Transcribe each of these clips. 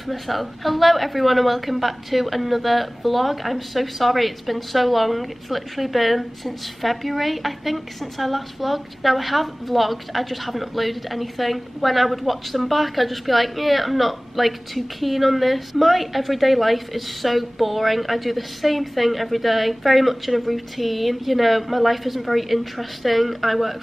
for myself. Hello everyone and welcome back to another vlog. I'm so sorry it's been so long. It's literally been since February I think since I last vlogged. Now I have vlogged, I just haven't uploaded anything. When I would watch them back I'd just be like yeah I'm not like too keen on this. My everyday life is so boring. I do the same thing every day, very much in a routine. You know my life isn't very interesting. I work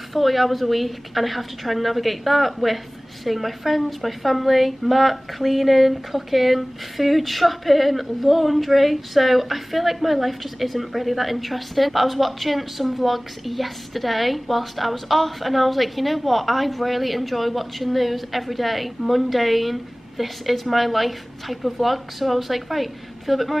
40 hours a week and I have to try and navigate that with seeing my friends, my family, Matt, cleaning, cooking, food shopping, laundry. So I feel like my life just isn't really that interesting. But I was watching some vlogs yesterday whilst I was off and I was like, you know what? I really enjoy watching those every day, mundane, this is my life type of vlog. So I was like, right, I feel a bit more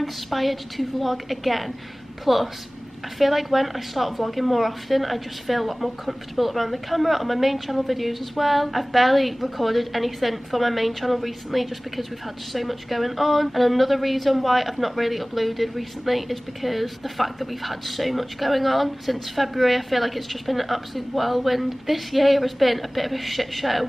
inspired to vlog again. Plus, I feel like when I start vlogging more often, I just feel a lot more comfortable around the camera on my main channel videos as well. I've barely recorded anything for my main channel recently just because we've had so much going on. And another reason why I've not really uploaded recently is because the fact that we've had so much going on. Since February, I feel like it's just been an absolute whirlwind. This year has been a bit of a shit show,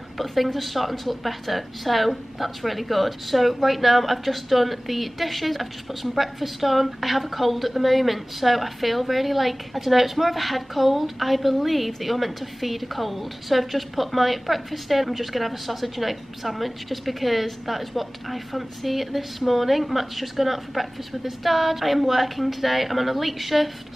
but things are starting to look better. So that's really good. So right now, I've just done the dishes. I've just put some breakfast on. I have a cold at the moment, so I feel really like, I don't know, it's more of a head cold. I believe that you're meant to feed a cold. So I've just put my breakfast in. I'm just going to have a sausage and egg sandwich just because that is what I fancy this morning. Matt's just gone out for breakfast with his dad. I am working today. I'm on a late shift.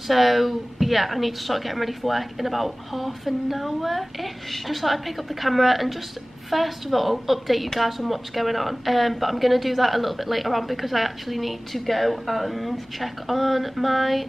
So yeah, I need to start getting ready for work in about half an hour-ish. Just thought I'd pick up the camera and just first of all update you guys on what's going on um, but i'm to do that a little bit later on because i actually need to go and check on my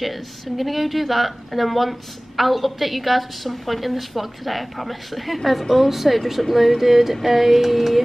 sausages so i'm gonna go do that and then once i'll update you guys at some point in this vlog today i promise. I've also just uploaded a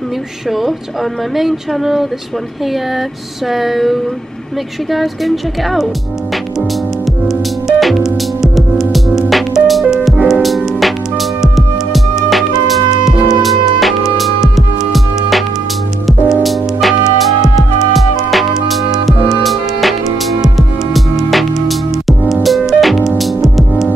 new short on my main channel this one here. So make sure you guys go and check it out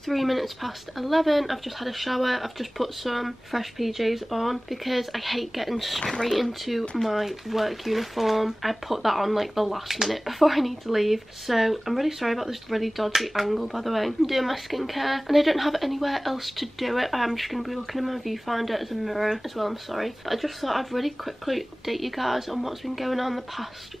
three minutes past 11 i've just had a shower. I've just put some fresh pjs on because i hate getting straight into my work uniform. I put that on like the last minute before i need to leave. So i'm really sorry about this really dodgy angle by the way. I'm doing my skincare and i don't have anywhere else to do it. I'm just going to be looking at my viewfinder as a mirror as well i'm sorry. But i just thought i'd really quickly update you guys on what's been going on the past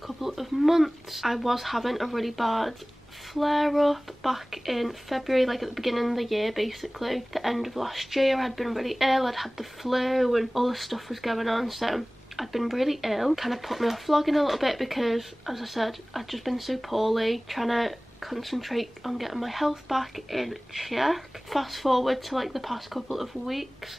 couple of months. I was having a really bad flare up back in February, like at the beginning of the year basically. The end of last year I'd been really ill, I'd had the flu and all this stuff was going on so I'd been really ill. Kind of put me off vlogging a little bit because as I said I'd just been so poorly trying to concentrate on getting my health back in check. Fast forward to like the past couple of weeks.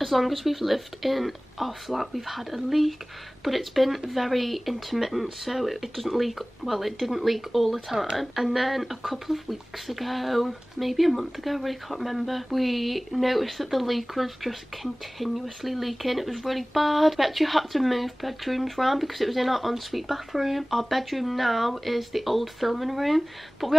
As long as we've lived in our flat we've had a leak but it's been very intermittent so it, it, doesn't leak well it didn't leak all the time. And then a couple of weeks ago maybe a month ago I really can't remember we noticed that the leak was just continuously leaking. It was really bad. We actually had to move bedrooms around because it was in our ensuite bathroom. Our bedroom now is the old filming room but we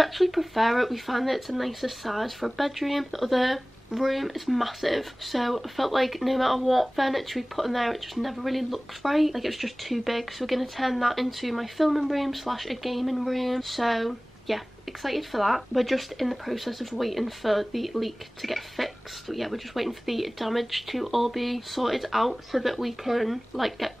actually prefer it. We find that it's a nicer size for a bedroom. The other room is massive so I felt like no matter what furniture we put in there it just never really looked right. Like it's just too big. So we're going to turn that into my filming room slash a gaming room. So yeah excited for that. We're just in the process of waiting for the leak to get fixed. But yeah we're just waiting for the damage to all be sorted out so that we can like get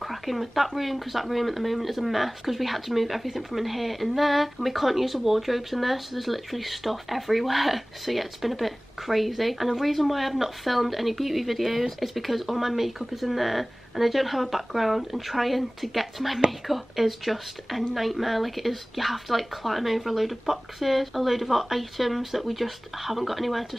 cracking with that room because that room at the moment is a mess because we had to move everything from in here in there and we can't use the wardrobes in there so there's literally stuff everywhere. So yeah it's been a bit crazy. And the reason why I've not filmed any beauty videos is because all my makeup is in there and I don't have a background and trying to get to my makeup is just a nightmare. Like it is you have to like climb over a load of boxes a load of our items that we just haven't got anywhere to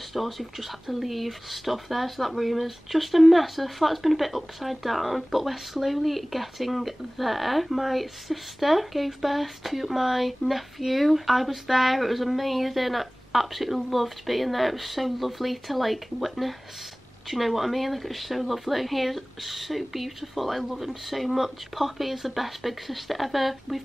store so we've just had to leave stuff there. So that room is just a mess. So the flat's been a bit upside down but we're slowly getting there. My sister gave birth to my nephew. I was there. It was amazing. I absolutely loved being there. It was so lovely to like witness Do you know what I mean? Like it's so lovely. He is so beautiful. I love him so much. Poppy is the best big sister ever. We've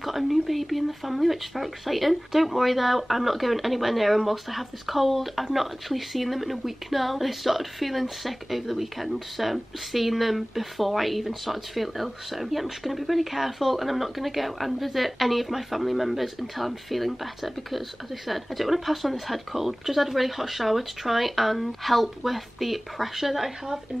got a new baby in the family, which is very exciting. Don't worry though, I'm not going anywhere near him whilst I have this cold. I've not actually seen them in a week now. And I started feeling sick over the weekend. So seeing them before I even started to feel ill. So yeah, I'm just going to be really careful and I'm not going to go and visit any of my family members until I'm feeling better because as I said, I don't want to pass on this head cold. Just had a really hot shower to try and help with the pressure that I have in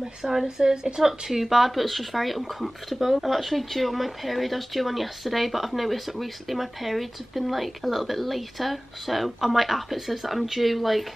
my sinuses. It's not too bad, but it's just very uncomfortable. I'm actually due on my period. I was due on yesterday, but I've noticed that recently my periods have been like a little bit later. So on my app it says that I'm due like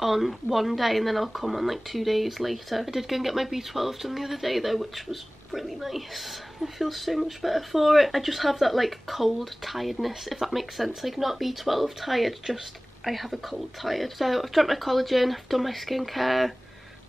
on one day and then I'll come on like two days later. I did go and get my B12 done the other day though, which was really nice. I feel so much better for it. I just have that like cold tiredness, if that makes sense. Like not B12 tired, just I have a cold tired. So I've drank my collagen, I've done my skincare,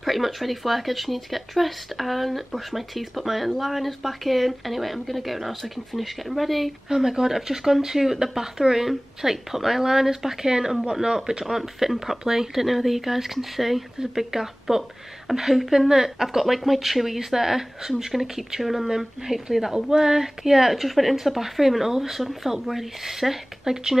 pretty much ready for work. I just need to get dressed and brush my teeth, put my liners back in. Anyway, I'm gonna go now so I can finish getting ready. Oh my god, I've just gone to the bathroom to like put my liners back in and whatnot, which aren't fitting properly. I don't know whether you guys can see. There's a big gap, but I'm hoping that I've got like my chewies there, so I'm just gonna keep chewing on them hopefully that'll work. Yeah, I just went into the bathroom and all of a sudden felt really sick. Like, do you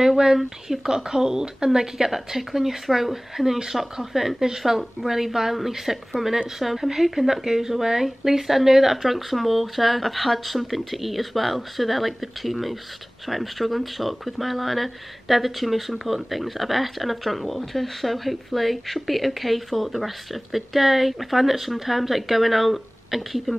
know when you've got a cold and like you get that tickle in your throat and then you start coughing? I just felt really violently sick sick for a minute so I'm hoping that goes away. At least I know that I've drunk some water. I've had something to eat as well so they're like the two most, sorry I'm struggling to talk with my liner. They're the two most important things. I've ate and I've drunk water so hopefully should be okay for the rest of the day. I find that sometimes like going out and keeping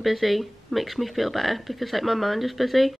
busy makes me feel better because like my mind is busy.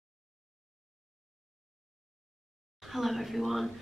Hello everyone,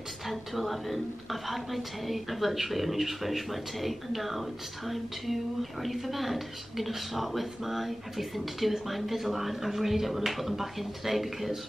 it's 10 to 11. I've had my tea. I've literally only just finished my tea. And now it's time to get ready for bed. So I'm going to start with my everything to do with my Invisalign. I really don't want to put them back in today because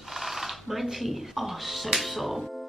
my teeth are so sore.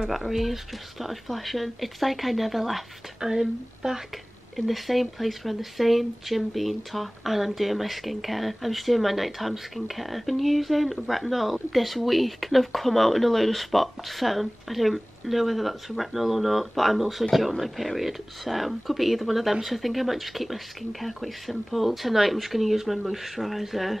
Batteries just started flashing. It's like I never left. I'm back in the same place wearing the same Jim Beam top and I'm doing my skincare. I'm just doing my nighttime skincare. I've been using retinol this week and I've come out in a load of spots so I don't know whether that's a retinol or not but I'm also due on my period so could be either one of them. So I think I might just keep my skincare quite simple. Tonight I'm just going to use my moisturizer.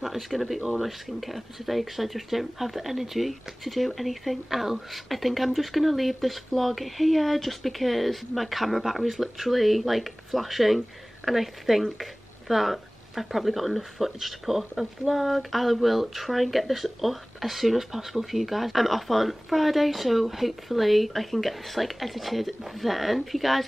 That is going to be all my skincare for today because I just don't have the energy to do anything else. I think I'm just going to leave this vlog here just because my camera battery is literally like flashing and I think that I've probably got enough footage to put up a vlog. I will try and get this up as soon as possible for you guys. I'm off on Friday, so hopefully I can get this like edited then. If you guys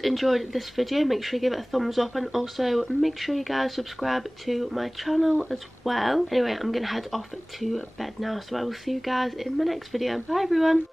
enjoyed this video, make sure you give it a thumbs up and also make sure you guys subscribe to my channel as well. Anyway, I'm gonna head off to bed now, so I will see you guys in my next video. Bye everyone!